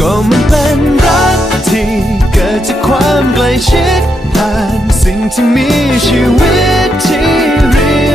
ก็มันเป็นรักที่เกิดจากความใกล้ชิดผ่านสิ่งที่มีชีวิตที่เรีย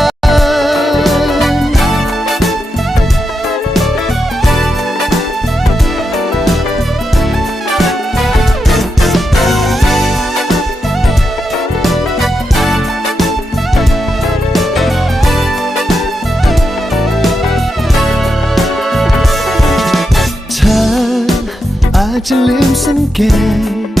าจจะลืมสังเกต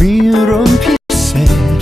มีอารมณ์พิเศษ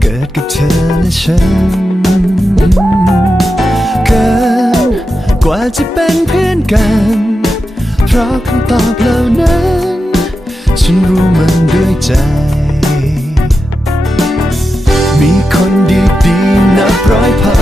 เกิดกับเธอและฉัน เกินกว่าจะเป็นเพื่อนกัน เพราะคำตอบเหล่านั้น ฉันรู้มันด้วยใจ มีคนดีๆนับร้อยพัน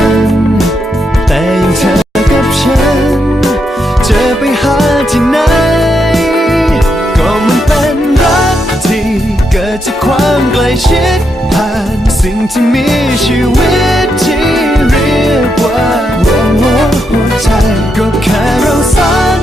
สิ่งที่มีชีวิตที่เรียกว่าหัวหัวหัวใจก็แค่เราสาง